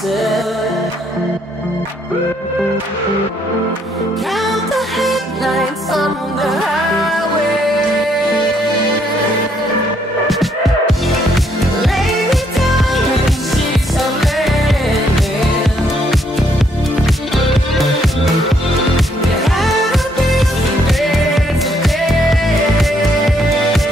said.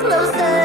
closer.